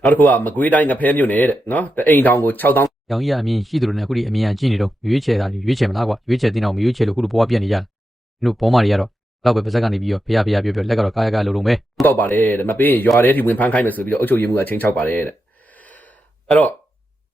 နောက်တစ်ခုကမကွေးတိုင်းငဖဲမြို့နယ်တဲ့နော်တအိမ်တောင်ကို6000 ရောင်ကြီးကအမြင်ရှိသူတွေနဲ့အခုဒီအမြင်ကကြည့်နေတော့ရွေးချယ်တာတွေရွေးချယ်မလားကွာရွေးချယ်တင်အောင်မရွေးချယ်လို့ခုလိုဘဝပြက်နေကြတယ်။တို့ဘောမာတွေကတော့တော့ပဲပါဇက်ကနေပြီးတော့ဖျားဖျားပြောပြောလက်ကတော့ကာယကလိုလိုပဲကောက်ပါတယ်တဲ့မပေးရင်ရွာထဲထိဝင်ဖမ်းခိုင်းမယ်ဆိုပြီးတော့အုပ်ချုပ်ရေးမှုကချင်းချောက်ပါတယ်တဲ့အဲ့တော့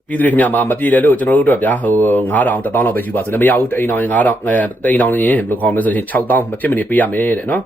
ပြည်သူတွေခင်ဗျာမှာမပြေလဲလို့ကျွန်တော်တို့အတွက်ဗျာဟို9000 1000လောက်ပဲယူပါဆိုလည်းမရဘူးတအိမ်တောင်ရင်9000အဲတအိမ်တောင်ရင်ဘယ်လိုခေါ်မလဲဆိုရင်6000မဖြစ်မနေပေးရမယ်တဲ့နော်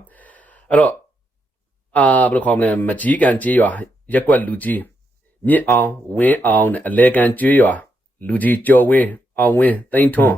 အဲ့တော့အာဘယ်လိုခေါ်မလဲမကြီးကန်ကြေးရွာရက်ကွက်လူကြီးမြင့်အောင်ဝင်းအောင်နဲ့အလဲကန်ကျွေးရွာ လူကြီးကျော်ဝင်းအောင်ဝင်းတိန်ထွန်း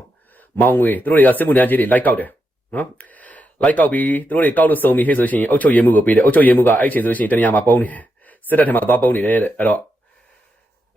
မောင်ငွေသူတို့တွေကစစ်မှုထမ်းကြေးတွေလိုက်ကောက်တယ်နော်လိုက်ကောက်ပြီးသူတို့တွေကောက်လို့စုံပြီးဟေ့ဆိုရှင်အုတ်ချုပ်ရည်မှုကိုပေးတယ်အုတ်ချုပ်ရည်မှုကအဲ့ချိန်ဆိုရှင်တနေရာမှာပုံနေတယ်စစ်တပ်ထဲမှာသွားပုံနေတယ်တဲ့အဲ့တော့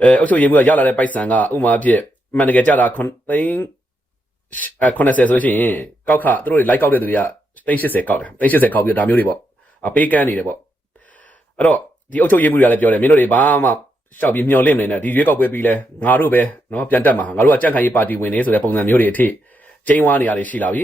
အဲအုတ်ချုပ်ရည်မှုကရလာတဲ့ပိုက်ဆံကဥမာအဖြစ်မှန်တကယ်ကြတာခွန်သိန်းအဲ90ဆိုရှင်ကောက်ခသူတို့တွေလိုက်ကောက်တဲ့သူတွေကသိန်း80ကောက်တယ်သိန်း80ကောက်ပြီးတော့ဒါမျိုးတွေပေါ့အပေးကမ်းနေတယ်ပေါ့အဲ့တော့ဒီအုတ်ချုပ်ရည်မှုတွေကလည်းပြောတယ်မင်းတို့တွေဘာမှ ရှောက်ပြီးမျောလင့်မနေနဲ့ဒီရွေးကောက်ပွဲပြီးလဲငါတို့ပဲနော်ပြန်တက်မှာငါတို့ကကြန့်ခိုင်ရေးပါတီဝင်နေဆိုတဲ့ပုံစံမျိုးတွေအထိကျင်းဝါနေရတွေရှိလာပြီ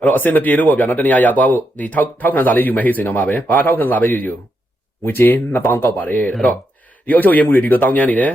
အဲ့တော့အစင်မပြေလို့ပေါ့ဗျာနော်တနေရာရသွားဖို့ဒီထောက်ထောက်ခံစာလေးယူမယ်ဟိတ်စင်တော့မှာပဲဘာထောက်ခံစာပဲယူယူငွေချင်း2000ကောက်ပါတယ်တဲ့အဲ့တော့ဒီအုပ်ချုပ်ရေးမှုတွေဒီလိုတောင်းကျမ်းနေတယ်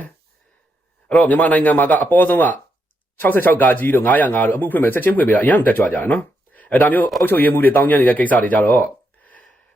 အဲ့တော့မြန်မာနိုင်ငံမှာကအပေါ်ဆုံးက66ဂါကြီးတို့905တို့အမှုဖွင့်မယ်ချက်ချင်းဖွင့်ပေးတာအရင်တက်ကြွကြတယ်နော်အဲ့ဒါမျိုးအုပ်ချုပ်ရေးမှုတွေတောင်းကျမ်းနေတဲ့ကိစ္စတွေကြတော့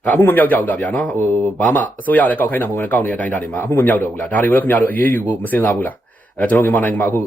ဒါအမှုမမြောက်ကြဘူးလားဗျာနော်ဟိုဘာမှအစိုးရလည်းကောက်ခိုင်းတာမဟုတ်ဘူးကောက်နေတဲ့အတိုင်းတာတွေမှာအမှုမမြောက်တော့ဘူးလားဒါတွေကိုလည်းခင်ဗျားတို့အရေးယူဖို့မစင်စားဘူးလားအဲကျွန်တော်မြန်မာနိုင်ငံမှာအခု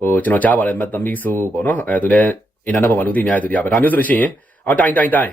ဟိုကျွန်တော်ကြားပါတယ်မတ်သမီဆိုပေါ့နော်အဲသူလည်းအင်တာနက်ပေါ်မှာလူသိများတဲ့သူတွေကပဲဒါမျိုးဆိုလို့ရှိရင်အော်တိုင်တိုင်တိုင်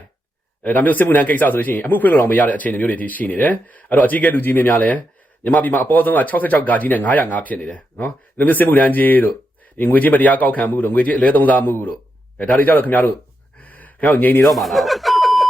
အဲဒါမျိုးစစ်မှုထမ်းကိစ္စဆိုလို့ရှိရင်အမှုဖွင့်လို့တော့မရတဲ့အခြေအနေမျိုးတွေထိရှိနေတယ်အဲ့တော့အကြီးကဲလူကြီးမင်းများလည်းမြန်မာပြည်မှာအပေါ်ဆုံးက66ဂါကြီးနဲ့905ဖြစ်နေတယ်နော်ဒီလိုမျိုးစစ်မှုထမ်းကြီးတို့ဒီငွေကြီးမတရားကောက်ခံမှုတို့ငွေကြီးအလဲသုံးစားမှုတို့အဲဒါတွေကြတော့ခင်ဗျားတို့ခင်ဗျားတို့ငြိမ်နေတော့မှာလား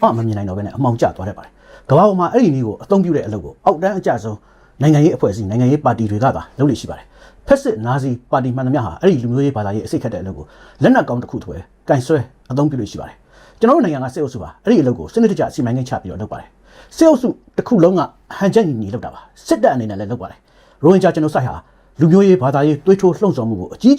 အမမြင်နိုင်တော့ဘဲနဲ့အမောင်ကျသွားတတ်ပါတယ်ကမ္ဘာပေါ်မှာအဲ့ဒီနည်းကိုအသုံးပြုတဲ့အလုပ်ကိုအောက်တန်းအကြဆုံးနိုင်ငံရေးအဖွဲ့အစည်းနိုင်ငံရေးပါတီတွေကသာလုပ်လို့ရှိပါတယ်ဖက်စစ်နာဇီပါတီမှန်သမျှဟာအဲ့ဒီလူမျိုးရေးဘာသာရေးအစိတ်ခတ်တဲ့အလုပ်ကိုလက်နက်ကောင်းတစ်ခုထွဲကင်ဆွဲအသုံးပြုလို့ရှိပါတယ်ကျွန်တော်တို့နိုင်ငံကစစ်အုပ်စုပါအဲ့ဒီအလုပ်ကိုစနစ်တကျစီမံကိန်းချပြီးတော့လုပ်ပါတယ်စစ်အုပ်စုတစ်ခုလုံးကဟန်ချက်ညီညီလုပ်တာပါစစ်တပ်အနေနဲ့လည်းလုပ်ပါတယ်ရိုဟင်ဂျာကျွန်တော်ဆိုင်ဟာလူမျိုးရေးဘာသာရေးတွေးထိုးလှုံ့ဆော်မှုကိုအကြီးအ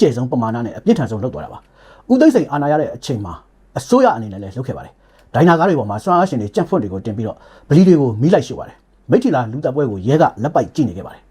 ကျယ်ဆုံးပမာဏနဲ့အပြင်းထန်ဆုံးလုပ်သွားတာပါဦးသိန်းစိန်အာဏာရတဲ့အချိန်မှာအစိုးရအနေနဲ့လည်းလုပ်ခဲ့ပါတယ် ဒိုင်နာကားတွေပေါ်မှာစွမ်းအားရှင်တွေကြက်ဖွန့်တွေကိုတင်ပြီးတော့ဗလီတွေကိုမိလိုက်ရှို့ပါတယ်မိထီလာလူတပ်ပွဲကိုရဲကလက်ပိုက်ကြည့်နေခဲ့ပါတယ်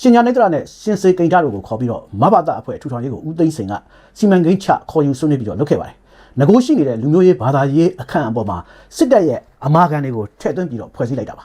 ရှင်ညာနေတရနဲ့ရှင်စေကိန်တာတို့ကိုခေါ်ပြီးတော့မဘာတာအဖွဲ့ထူထောင်ရေးကိုဦးသိန်းစိန်ကစီမံကိန်းချခေါ်ယူဆွေးနွေးပြီးတော့လုပ်ခဲ့ပါတယ်ငကိုရှိနေတဲ့လူမျိုးရေးဘာသာရေးအခန့်အပေါ်မှာစစ်တပ်ရဲ့အမာခံတွေကိုထည့်သွင်းပြီးတော့ဖွဲ့စည်းလိုက်တာပါ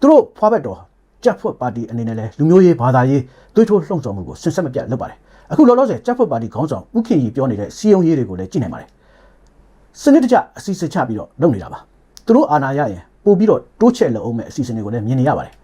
သူတို့ဖွားဘက်တော်ကြက်ဖွတ်ပါတီအနေနဲ့လည်းလူမျိုးရေးဘာသာရေးတွေးထိုးလှုံ့ဆော်မှုကိုဆင်ဆက်မပြတ်လုပ်ပါတယ်အခုလောလောဆယ်ကြက်ဖွတ်ပါတီခေါင်းဆောင်ဦးခင်ကြီးပြောနေတဲ့စီယုံရေးတွေကိုလည်းကြည့်နိုင်ပါတယ် စနစ်တကျအစီအစဉ်ချပြီးတော့လုပ်နေတာပါသူတို့အာဏာရရင်ပို့ပြီးတော့တိုးချဲ့လုပ်အောင်မဲ့အစီအစဉ်တွေကိုလည်းမြင်နေရပါတယ်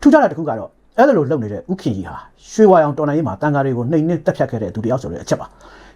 ထူးခြားတဲ့တစ်ခုကတော့အဲ့လိုလုပ်နေတဲ့ဥခင်ကြီးဟာရွှေဝါရောင်တော်လိုင်းရေးမှာတန်ဃာတွေကိုနှိမ်နှင်းတက်ဖြတ်ခဲ့တဲ့သူတစ်ယောက်ဆိုတဲ့အချက်ပါ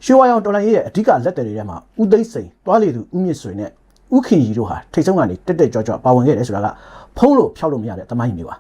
ရွှေဝါရောင်တော်လိုင်းရေးရဲ့အဓိကလက်တွေထဲမှာဥသိမ့်စိန်တွားလေသူဥမြင့်ဆွေနဲ့ဥခင်ကြီးတို့ဟာထိတ်ဆုံးကနေတက်တက်ကြွကြွပါဝင်ခဲ့တယ်ဆိုတာကဖုံးလို့ဖျောက်လို့မရတဲ့တမိုင်းမျိုးပါ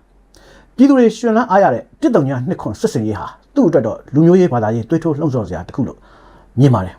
ပြည်သူတွေရှင်လန်းအားရတဲ့တစ်တုံညာနှစ်ခွန်စစ်စင်ရေးဟာသူ့အတွက်တော့လူမျိုးရေးဘာသာရေးတွေးထိုးလှုံ့ဆော်စရာတစ်ခုလို့မြင်ပါတယ်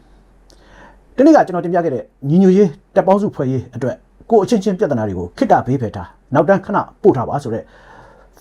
ဒီနေ့ကကျွန်တော်တင်ပြခဲ့တဲ့ညီညွတ်ရေးတပ်ပေါင်းစုဖွဲ့ရေးအတွက်ကိုယ်အချင်းချင်းပြဿနာတွေကိုခိတ္တဘေးဖယ်ထားနောက်တန်းခဏပို့ထားပါဆိုတော့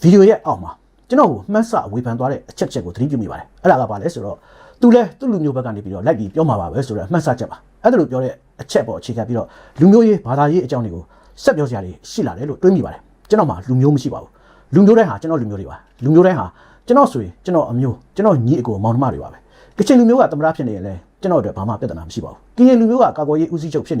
ဗီဒီယိုရဲ့အောက်မှာကျွန်တော်ကိုမှန်းဆဝေဖန်သွားတဲ့အချက်ချက်ကိုသတိပြုမိပါတယ်အဲ့ဒါကဘာလဲဆိုတော့သူလဲသူ့လူမျိုးဘက်ကနေပြီးတော့လိုက်ပြီးပြောမှာပါပဲဆိုတော့မှန်းဆချက်ပါအဲ့ဒါလိုပြောတဲ့အချက်ပေါ်အခြေခံပြီးတော့လူမျိုးရေးဘာသာရေးအကြောင်းတွေကိုဆက်ပြောစရာတွေရှိလာတယ်လို့တွေးမိပါတယ်ကျွန်တော်မှလူမျိုးမရှိပါဘူးလူမျိုးတိုင်းဟာကျွန်တော်လူမျိုးတွေပါလူမျိုးတိုင်းဟာကျွန်တော်ဆိုရင်ကျွန်တော်အမျိုးကျွန်တော်ညီအကိုမောင်နှမတွေပါပဲကချင်လူမျိုးကသမ္မတဖြစ်နေရင်လည်း ကျွန်တော်အတွက်ဘာမှပြဿနာမရှိပါဘူး။ကရင်လူမျိုးကကာကွယ်ရေးဦးစီးချုပ်ဖြစ်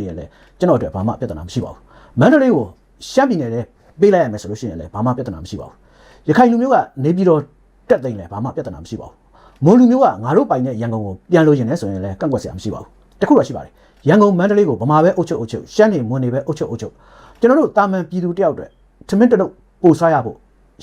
နေရင်လည်းကျွန်တော်အတွက်ဘာမှပြဿနာမရှိပါဘူး။မန္တလေးကိုရှမ်းပြည်နယ်ထဲပေးလိုက်ရမယ်ဆိုလို့ရှိရင်လည်းဘာမှပြဿနာမရှိပါဘူး။ရခိုင်လူမျိုးကနေပြည်တော်တက်သိမ်းလည်းဘာမှပြဿနာမရှိပါဘူး။မွန်လူမျိုးကငါတို့ပိုင်တဲ့ရန်ကုန်ကိုပြန်လို့ရင်လည်းဆိုရင်လည်းကန့်ကွက်စရာမရှိပါဘူး။တခုတော့ရှိပါတယ်။ရန်ကုန်မန္တလေးကိုဗမာပဲအုပ်ချုပ်အုပ်ချုပ်ရှမ်းနေမွန်နေပဲအုပ်ချုပ်အုပ်ချုပ်ကျွန်တော်တို့တာမန်ပြည်သူတယောက်အတွက်ထမင်းတစ်လုံးပို့စားရဖို့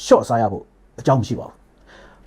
ရှော့စားရဖို့အကြောင်းမရှိပါဘူး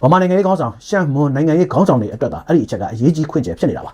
။ဗမာနိုင်ငံရေးခေါင်းဆောင်ရှမ်းမွန်နိုင်ငံရေးခေါင်းဆောင်တွေအတွက်သာအဲ့ဒီအချက်ကအရေးကြီးခွင့်ကျယ်ဖြစ်နေတာပါ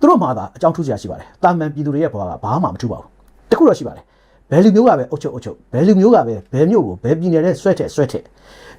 သူတို့မှသာအကြောင်းထူးစရာရှိပါတယ်တာမန်ပြည်သူတွေရဲ့ဘဝကဘာမှမထူးပါဘူးတခုတော့ရှိပါတယ်ဘယ်လူမျိုးကပဲအုပ်ချုပ်အုပ်ချုပ်ဘယ်လူမျိုးကပဲဘယ်မျိုးကိုဘယ်ပြည်နယ်နဲ့ဆွဲထက်ဆွဲထက်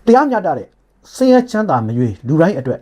တရားမျှတတဲ့စင်ရချမ်းသာမရွေးလူတိုင်းအတွက်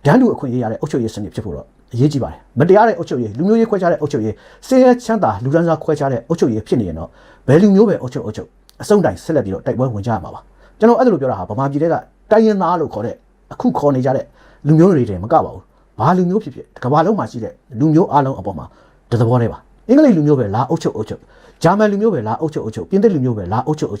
ဒန်းတူအခွင့်အရေးရတဲ့အုပ်ချုပ်ရေးစနစ်ဖြစ်ဖို့တော့အရေးကြီးပါတယ်မတရားတဲ့အုပ်ချုပ်ရေးလူမျိုးရေးခွဲခြားတဲ့အုပ်ချုပ်ရေးစင်ရချမ်းသာလူဒန်းစားခွဲခြားတဲ့အုပ်ချုပ်ရေးဖြစ်နေရင်တော့ဘယ်လူမျိုးပဲအုပ်ချုပ်အုပ်ချုပ်အစုံတိုင်းဆက်လက်ပြီးတော့တိုက်ပွဲဝင်ကြရမှာပါကျွန်တော်အဲ့ဒါလိုပြောတာဟာဗမာပြည်တွေကတိုင်းရင်းသားလို့ခေါ်တဲ့အခုခေါ်နေကြတဲ့လူမျိုးတွေတွေမကပါဘူး ဘာလူမျိုးဖြစ်ဖြစ်တစ်ကမ္ဘာလုံးမှာရှိတဲ့လူမျိုးအလုံးအပေါ်မှာတသဘောတည်းပါအင်္ဂလိပ်လူမျိုးပဲလာအုပ်ချုပ်အုပ်ချုပ်ဂျာမန်လူမျိုးပဲလာအုပ်ချုပ်အုပ်ချုပ်ပြင်သစ်လူမျိုးပဲလာအုပ်ချုပ်အုပ်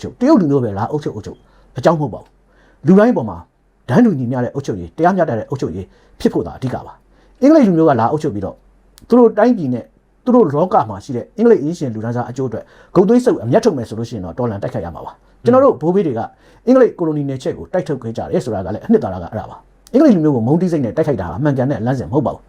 ချုပ်တရုတ်လူမျိုးပဲလာအုပ်ချုပ်အုပ်ချုပ်အကြောင်းမဟုတ်ပါဘူးလူတိုင်းပေါ်မှာဒန်းတူညီမျှတဲ့အုပ်ချုပ်ရေးတရားမျှတတဲ့အုပ်ချုပ်ရေးဖြစ်ဖို့သာအဓိကပါအင်္ဂလိပ်လူမျိုးကလာအုပ်ချုပ်ပြီးတော့သူတို့တိုင်းပြည်နဲ့သူတို့လောကမှာရှိတဲ့အင်္ဂလိပ်အင်းရှင်လူဒန်းစားအကျိုးအတွက်ဂုံသွေးစုပ်အမျက်ထုတ်မယ်ဆိုလို့ရှိရင်တော့တော်လန်တိုက်ခိုက်ရမှာပါကျွန်တော်တို့ဘိုးဘေးတွေကအင်္ဂလိပ်ကိုလိုနီနယ်ချက်ကိုတိုက်ထုတ်ခဲ့ကြတယ်ဆိုတာကလည်းအနှစ်သာရကအဲ့ဒါပါ အင်္ဂလိပ်လူမျိုးကိုမုန်းတိစိတ်နဲ့တိုက်ခိုက်တာကအမှန်ကန်တဲ့လမ်းစဉ်မဟုတ်ပါဘူး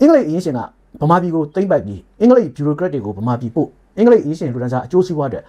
အင်္ဂလိပ်အင်းရှင်ကဗမာပြည်ကိုသိမ့်ပိုက်ပြီးအင်္ဂလိပ်ဘျူရိုကရက်တွေကိုဗမာပြည်ပို့အင်္ဂလိပ်အင်းရှင်လူဒန်းစားအကျိုးစီးပွားတဲ့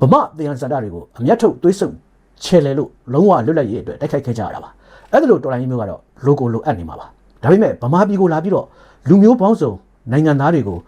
ဗမာသယံဇာတတွေကိုအမျက်ထုတ်သွေးစုပ်ချဲလဲလို့လုံးဝလွတ်လပ်ရေးအတွက်တိုက်ခိုက်ခဲ့ကြရတာပါအဲ့ဒါလို့တော်လိုင်းမျိုးကတော့ logo လိုအပ်နေမှာပါဒါပေမဲ့ဗမာပြည်ကိုလာပြီးတော့လူမျိုးပေါင်းစုံနိုင်ငံသားတွေကို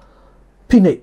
ဖိနှိပ်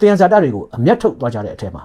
တယံဇာတတွေကိုအမျက်ထုတ်သွားကြတဲ့အထက်မှာ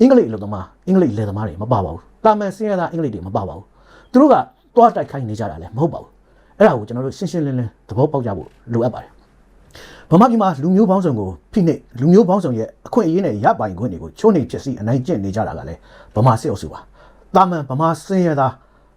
အင်္ဂလိပ်လူသမားအင်္ဂလိပ်လယ်သမားတွေမပါပါဘူးတာမန်စင်းရသားအင်္ဂလိပ်တွေမပါပါဘူးသူတို့က သွားတိုက်ခိုင်းနေကြတာလည်းမဟုတ်ပါဘူးအဲ့ဒါကိုကျွန်တော်တို့ရှင်းရှင်းလင်းလင်းသဘောပေါက်ကြဖို့လိုအပ်ပါတယ်ဗမာပြည်မှာလူမျိုးပေါင်းစုံကိုဖိနှိပ်လူမျိုးပေါင်းစုံရဲ့အခွင့်အရေးနဲ့ရပိုင်ခွင့်တွေကိုချိုးနှိမ်ဖြစ်စီအနိုင်ကျင့်နေကြတာကလည်းဗမာစစ်အုပ်စုပါတာမန်ဗမာစင်းရသား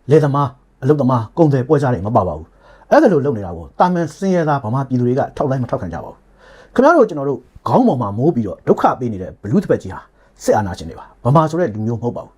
လယ်သမားအလုပ်သမားကုန်တယ်ပွဲစားတွေမပါပါဘူးအဲ့ဒါလိုလုပ်နေတာကိုတာမန်စင်းရသားဗမာပြည်သူတွေကထောက်လိုက်မထောက်ခံကြပါဘူးခင်ဗျားတို့ကျွန်တော်တို့ခေါင်းပေါ်မှာမိုးပြီးတော့ဒုက္ခပေးနေတဲ့ဘလူးတစ်ပတ်ကြီးဟာစစ်အာဏာရှင်တွေပါဗမာဆိုတဲ့လူမျိုးမဟုတ်ပါဘူး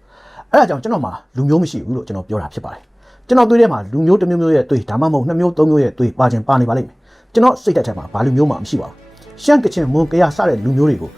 အဲ့ဒါကြောင့်ကျွန်တော်မှာလူမျိုးမရှိဘူးလို့ကျွန်တော်ပြောတာဖြစ်ပါတယ် ကျွန်တော်သွေးထဲမှာလူမျိုးတစ်မျိုးမျိုးရဲ့သွေးဒါမှမဟုတ်နှစ်မျိုးသုံးမျိုးရဲ့သွေးပါခြင်းပါနေပါလိမ့်မယ်ကျွန်တော်စိတ်ဓာတ်ထဲမှာဘာလူမျိုးမှမရှိပါဘူးရှမ်းကချင်မွန်ကရစတဲ့လူမျိုးတွေကို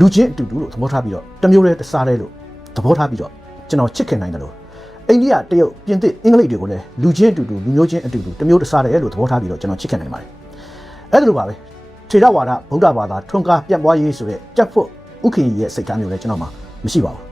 လူချင်းအတူတူလို့သဘောထားပြီးတော့တစ်မျိုးတည်းတစ်စားတည်းလို့သဘောထားပြီးတော့ကျွန်တော်ချစ်ခင်နိုင်တယ်လို့အိန္ဒိယတရုတ်ပြင်သစ်အင်္ဂလိပ်တွေကိုလည်းလူချင်းအတူတူလူမျိုးချင်းအတူတူတစ်မျိုးတစ်စားတည်းလို့သဘောထားပြီးတော့ကျွန်တော်ချစ်ခင်နိုင်ပါတယ်အဲ့ဒါလိုပါပဲထေရဝါဒဗုဒ္ဓဘာသာထွန်းကားပြန့်ပွားရေးဆိုတဲ့ကြက်ဖို့ဥခင်ကြီးရဲ့စိတ်ထားမျိုးလည်းကျွန်တော်မှာမရှိပါဘူး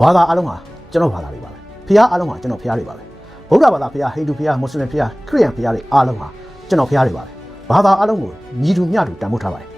ဘာသာအလုံးဟာကျွန်တော်ဘာသာတွေပါပဲဖះအလုံးဟာကျွန်တော်ဖះတွေပါပဲ ဗုဒ္ဓဘာသာဖះဟိန္ဒူဖះမွတ်စလင်ဖះခရစ်ယာန်ဖះတွေအားလုံးဟာကျွန်တော်ဖះတွေပါပဲဘာသာအလုံးကိုညီတူမျှတူတန်ဖိုးထားပါတယ်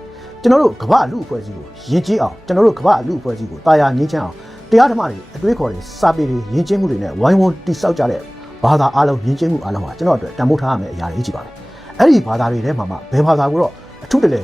ကျွန်တော်တို့ကမ္ဘာလူအဖွဲ့အစည်းကိုယဉ်ကျေးအောင်ကျွန်တော်တို့ကမ္ဘာလူအဖွဲ့အစည်းကိုတာယာငြိမ်းချမ်းအောင်တရားဓမ္မတွေအတွေးခေါ်တွေစာပေတွေယဉ်ကျေးမှုတွေနဲ့ဝိုင်းဝန်းတိဆောက်ကြတဲ့ဘာသာအလုံးယဉ်ကျေးမှုအလုံးဟာကျွန်တော်အတွက်တန်ဖိုးထားရမယ့်အရာတွေကြီးပါပဲအဲ့ဒီဘာသာတွေထဲမှာမှဘယ်ဘာသာကိုတော့အထူးတလဲ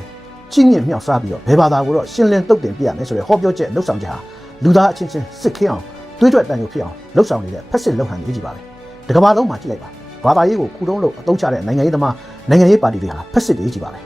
ချင်းမြင့်မြောက်စားပြီးတော့ဘယ်ဘာသာကိုတော့ရှင်းလင်းတုတ်တင်ပြရမယ်ဆိုတဲ့ဟောပြောချက်လှုပ်ဆောင်ချက်ဟာလူသားအချင်းချင်းစစ်ခင်းအောင်တွေးထွက်တန်ရုပ်ဖြစ်အောင်လှုပ်ဆောင်နေတဲ့ဖက်စစ်လှုပ်ဟန်ကြီးကြီးပါပဲ တကမ္ဘာလုံးမှာကြည့်လိုက်ပါဘာသာရေးကိုခုတုံးလို့အသုံးချတဲ့နိုင်ငံရေးသမားနိုင်ငံရေးပါတီတွေဟာဖက်စစ်တွေကြီးပါပဲ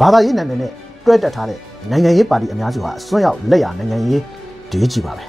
ဘာသာရေးနာမည်နဲ့တွဲတက်ထားတဲ့နိုင်ငံရေးပါတီအများစုဟာအစွန်းရောက်လက်ရနိုင်ငံရေးတွေကြီးပါပဲ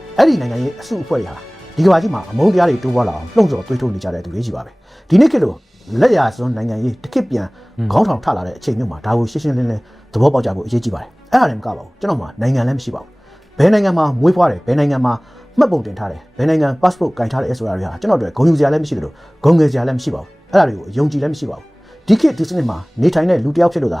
အဲ့ဒီနိုင်ငံရေးအစုအဖွဲ့တွေဟာဒီကမ္ဘာကြီးမှာအမုန်းတရားတွေတိုးပွားလာအောင်လှုံ့ဆော်တွေးထုတ်နေကြတဲ့သူတွေကြီးပါပဲဒီနေ့ခေတ်လို့လက်ရစွန်းနိုင်ငံရေးတစ်ခေတ်ပြန်ခေါင်းထောင်ထလာတဲ့အချိန်မျိုးမှာဒါကိုရှင်းရှင်းလင်းလင်းသဘောပေါက်ကြဖို့အရေးကြီးပါတယ်အဲ့ဒါလည်းမကပါဘူးကျွန်တော်မှနိုင်ငံလည်းမရှိပါဘူးဘယ်နိုင်ငံမှာမွေးဖွားတယ်ဘယ်နိုင်ငံမှာ မှတ်ပုံတင်ထားတယ်ဘယ်နိုင်ငံ passport ကင်ထားတယ်ဆိုတာတွေဟာကျွန်တော်တို့ဂုဏ်ယူစရာလည်းမရှိသလိုဂုဏ်ငယ်စရာလည်းမရှိပါဘူးအဲ့ဒါတွေကိုယုံကြည်လည်းမရှိပါဘူးဒီခေတ်ဒီစနစ်မှာနေထိုင်တဲ့လူတစ်ယောက်ဖြစ်လို့သာ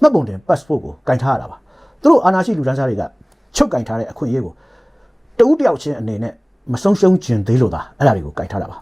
မှတ်ပုံတင် passport ကိုကင်ထားရတာပါသူတို့အာဏာရှိလူတန်းစားတွေကချုပ်ကင်ထားတဲ့အခွင့်အရေးကိုတဦးတစ်ယောက်ချင်းအနေနဲ့မဆုံးရှုံးခြင်းသေးလို့သာအဲ့ဒါတွေကိုကင်ထားတာပါ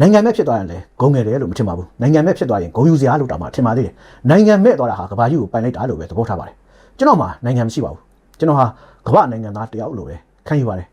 နိုင်ငံမဲ့ဖြစ်သွားရင်လည်းဂုံငယ်တယ်လို့မထင်ပါဘူးနိုင်ငံမဲ့ဖြစ်သွားရင်ဂုံယူစရာလို့တောင်မှထင်ပါသေးတယ်နိုင်ငံမဲ့သွားတာဟာကဘာကြီးကိုပိုင်လိုက်တာလို့ပဲသဘောထားပါတယ်ကျွန်တော်မှနိုင်ငံမရှိပါဘူးကျွန်တော်ဟာကမ္ဘာနိုင်ငံသားတယောက်လို့ပဲခံယူပါတယ်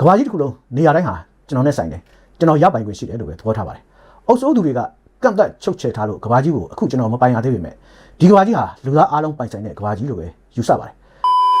ကမ္ဘာကြီးတစ်ခုလုံးနေရာတိုင်းဟာကျွန်တော်နဲ့ဆိုင်တယ်ကျွန်တော်ရပိုင်ခွင့်ရှိတယ်လို့ပဲသဘောထားပါတယ်အုပ်စိုးသူတွေကကန့်သက်ချုပ်ချယ်ထားလို့ကမ္ဘာကြီးကိုအခုကျွန်တော်မပိုင်ရသေးပေမဲ့ဒီကမ္ဘာကြီးဟာလူသားအားလုံးပိုင်ဆိုင်တဲ့ကမ္ဘာကြီးလို့ပဲယူဆပါတယ်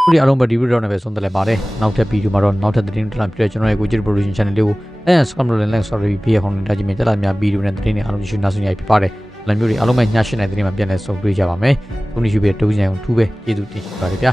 ခုဒီအားလုံးပဲဒီဗီဒီယိုနဲ့ပဲဆုံးသက်လိုက်ပါတယ်နောက်ထပ်ဗီဒီယိုမှာတော့နောက်ထပ်သတင်းတစ်ခါပြည့်ကျွန်တော်ရဲ့ကိုကြည့် production channel လေးကို like and subscribe လုပ် like sorry ပြရအောင်တာကြည့်မြင်တက်လာများဗီဒီယိုနဲ့သတင်းတွေအားလုံးရှင်းနာဆွေးနွေးဖြစ်ပါတယ်လမ်းမျိုးတွေအားလုံးပဲညှရှင်းတဲ့သတင်းမှာပြန်လည်ဆုံတွေ့ကြပါမယ်ခုနေ့ယူပြီးတူးကြံအောင်ထူးပဲကျေးဇူးတင်ရှိပါတယ်ဗျာ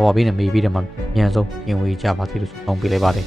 ဟောပါပေးနေမေးပြီးတော့မှမြန်ဆုံးပြင်ဝေးကြပါသေးလို့ဆုတောင်းပေးလိုက်ပါတယ်